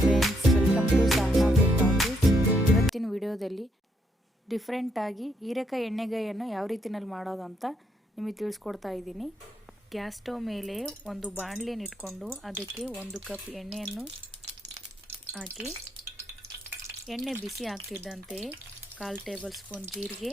Friends welcome to Sahna food office ಇವತ್ತಿನ ವಿಡಿಯೋದಲ್ಲಿ ಡಿಫ್ರೆಂಟಾಗಿ ಹೀರೆಕಾಯಿ ಎಣ್ಣೆಗಾಯನ್ನು ಯಾವ ರೀತಿನಲ್ಲಿ ಮಾಡೋದು ಅಂತ ನಿಮಗೆ ತಿಳಿಸ್ಕೊಡ್ತಾ ಇದ್ದೀನಿ. ಗ್ಯಾಸ್ ಸ್ಟವ್ ಮೇಲೆ ಒಂದು ಬಾಣಲೆಯನ್ನು ಇಟ್ಕೊಂಡು ಅದಕ್ಕೆ ಒಂದು ಕಪ್ ಎಣ್ಣೆಯನ್ನು ಹಾಕಿ, ಎಣ್ಣೆ ಬಿಸಿ ಆಗ್ತಿದ್ದಂತೆ ಕಾಲು ಟೇಬಲ್ ಸ್ಪೂನ್ ಜೀರಿಗೆ,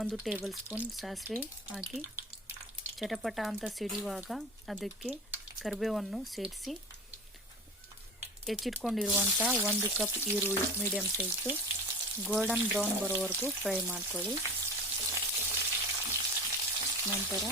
ಒಂದು ಟೇಬಲ್ ಸ್ಪೂನ್ ಸಾಸಿವೆ ಹಾಕಿ, ಚಟಪಟ ಅಂತ ಸಿಡಿಯುವಾಗ ಅದಕ್ಕೆ ಕರಿಬೇವನ್ನು ಸೇರಿಸಿ ಹೆಚ್ಚಿಟ್ಕೊಂಡಿರುವಂಥ ಒಂದು ಕಪ್ ಈರುಳ್ಳಿ ಮೀಡಿಯಮ್ ಸೈಜು ಗೋಲ್ಡನ್ ಬ್ರೌನ್ ಬರೋವರೆಗೂ ಫ್ರೈ ಮಾಡ್ಕೊಳ್ಳಿ. ನಂತರ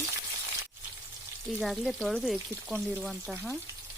ಈಗಾಗಲೇ ತೊಳೆದು ಹೆಚ್ಚಿಟ್ಕೊಂಡಿರುವಂತಹ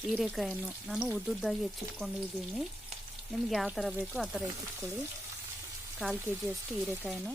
ಹೀರೆಕಾಯನ್ನು ನಾನು ಉದ್ದುದ್ದಾಗಿ ಹೆಚ್ಚಿಟ್ಕೊಂಡಿದ್ದೀನಿ. ನಿಮ್ಗೆ ಯಾವ ಥರ ಬೇಕೋ ಆ ಥರ ಹೆಚ್ಚಿಟ್ಕೊಳ್ಳಿ. ಕಾಲು ಕೆ ಜಿಯಷ್ಟು ಹೀರೆಕಾಯನ್ನು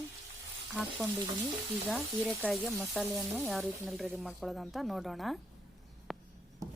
ಹಾಕ್ಕೊಂಡಿದ್ದೀನಿ. ಈಗ ಹೀರೆಕಾಯಿಗೆ ಮಸಾಲೆಯನ್ನು ಯಾವ ರೀತಿಯಲ್ಲಿ ರೆಡಿ ಮಾಡ್ಕೊಳ್ಳೋದು ಅಂತ ನೋಡೋಣ.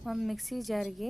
ಒಂದು ಮಿಕ್ಸಿ ಜಾರಿಗೆ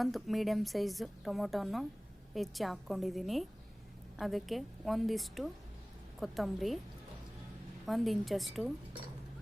ಒಂದು ಮೀಡಿಯಮ್ ಸೈಜ್ ಟೊಮೊಟೊವನ್ನು ಹೆಚ್ಚಿ ಹಾಕ್ಕೊಂಡಿದ್ದೀನಿ. ಅದಕ್ಕೆ ಒಂದಿಷ್ಟು ಕೊತ್ತಂಬರಿ, ಒಂದು ಇಂಚಷ್ಟು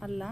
ಅಲ್ಲ,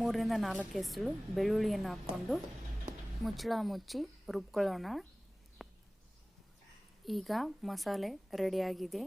ಮೂರರಿಂದ ನಾಲ್ಕು ಎಸಳು ಬೆಳ್ಳುಳ್ಳಿಯನ್ನು ಹಾಕ್ಕೊಂಡು ಮುಚ್ಚಳ ಮುಚ್ಚಿ ರುಬ್ಕೊಳ್ಳೋಣ. ಈಗ ಮಸಾಲೆ ರೆಡಿಯಾಗಿದೆ.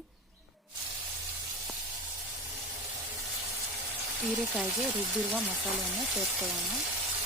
ಹೀರೆಕಾಯಿಗೆ ರುಬ್ಬಿರುವ ಮಸಾಲೆಯನ್ನು ಸೇರ್ಕೊಳ್ಳೋಣ.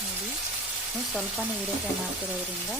ನೋಡಿ. ಸ್ವಲ್ಪನೇ ಹೀರೆಕಾಯಿ ಮಾಡ್ತಿರೋದ್ರಿಂದ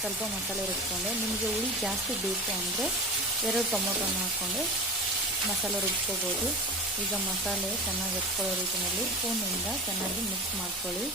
ಸ್ವಲ್ಪ ಮಸಾಲೆ ರುಬ್ಕೊಂಡೆ. ನಿಮಗೆ ಹುಳಿ ಜಾಸ್ತಿ ಬೇಕು ಅಂದರೆ ಎರಡು ಟೊಮೊಟೊನ ಹಾಕ್ಕೊಂಡು ಮಸಾಲೆ ರುಬ್ಕೋಬೋದು. ಈಗ ಮಸಾಲೆ ಚೆನ್ನಾಗಿ ಎತ್ಕೊಳ್ಳೋ ರೀತಿಯಲ್ಲಿ ಸ್ಪೂನಿಂದ ಚೆನ್ನಾಗಿ ಮಿಕ್ಸ್ ಮಾಡ್ಕೊಳ್ಳಿ.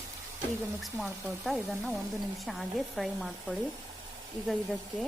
ಈಗ ಮಿಕ್ಸ್ ಮಾಡ್ಕೊಳ್ತಾ ಇದನ್ನು ಒಂದು ನಿಮಿಷ ಹಾಗೆ ಫ್ರೈ ಮಾಡ್ಕೊಳ್ಳಿ. ಈಗ ಇದಕ್ಕೆ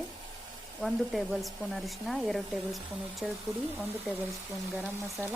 ಒಂದು ಟೇಬಲ್ ಸ್ಪೂನ್ ಅರಿಶಿನ ಎರಡು ಟೇಬಲ್ ಸ್ಪೂನ್ ಉಚ್ಚಲ್ ಪುಡಿ, ಒಂದು ಟೇಬಲ್ ಸ್ಪೂನ್ ಗರಂ ಮಸಾಲ,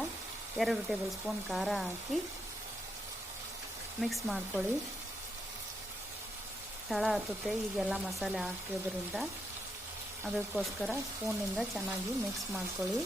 ಎರಡು ಟೇಬಲ್ ಸ್ಪೂನ್ ಖಾರ ಹಾಕಿ ಮಿಕ್ಸ್ ಮಾಡ್ಕೊಳ್ಳಿ. ತಳ ಹತ್ತುತ್ತೆ, ಈಗೆಲ್ಲ ಮಸಾಲೆ ಹಾಕಿದ್ರಿಂದ ಅದಕ್ಕೋಸ್ಕರ ಸ್ಪೂನಿಂದ ಚೆನ್ನಾಗಿ ಮಿಕ್ಸ್ ಮಾಡ್ಕೊಳ್ಳಿ.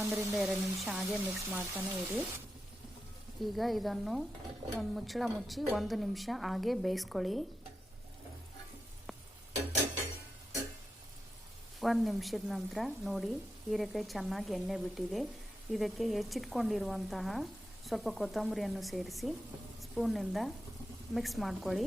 ಒಂದರಿಂದ ಎರಡು ನಿಮಿಷ ಹಾಗೆ ಮಿಕ್ಸ್ ಮಾಡ್ತಾನೆ ಇರಿ. ಈಗ ಇದನ್ನು ಒಂದು ಮುಚ್ಚಳ ಮುಚ್ಚಿ ಒಂದು ನಿಮಿಷ ಹಾಗೆ ಬೇಯಿಸ್ಕೊಳ್ಳಿ. ಒಂದು ನಿಮಿಷದ ನಂತರ ನೋಡಿ, ಹೀರೆಕಾಯಿ ಚೆನ್ನಾಗಿ ಎಣ್ಣೆ ಬಿಟ್ಟಿದೆ. ಇದಕ್ಕೆ ಹೆಚ್ಚಿಟ್ಕೊಂಡಿರುವಂತಹ ಸ್ವಲ್ಪ ಕೊತ್ತಂಬರಿಯನ್ನು ಸೇರಿಸಿ, ಸ್ಪೂನಿಂದ ಮಿಕ್ಸ್ ಮಾಡ್ಕೊಳ್ಳಿ.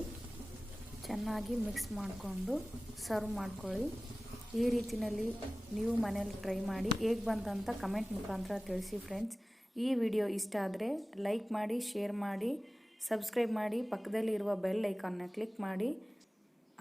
ಚೆನ್ನಾಗಿ ಮಿಕ್ಸ್ ಮಾಡಿಕೊಂಡು ಸರ್ವ್ ಮಾಡ್ಕೊಳ್ಳಿ. ಈ ರೀತಿಯಲ್ಲಿ ನೀವು ಮನೇಲಿ ಟ್ರೈ ಮಾಡಿ. ಹೇಗೆ ಬಂತಂತ ಕಮೆಂಟ್ ಮುಖಾಂತರ ತಿಳಿಸಿ ಫ್ರೆಂಡ್ಸ್ ಈ ವಿಡಿಯೋ ಇಷ್ಟ ಆದರೆ ಲೈಕ್ ಮಾಡಿ ಶೇರ್ ಮಾಡಿ ಸಬ್ಸ್ಕ್ರೈಬ್ ಮಾಡಿ. ಪಕ್ಕದಲ್ಲಿ ಇರುವ ಬೆಲ್ ಐಕಾನ್ನ ಕ್ಲಿಕ್ ಮಾಡಿ.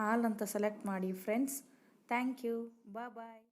ಆಲ್ ಅಂತ ಸೆಲೆಕ್ಟ್ ಮಾಡಿ friends thank you bye bye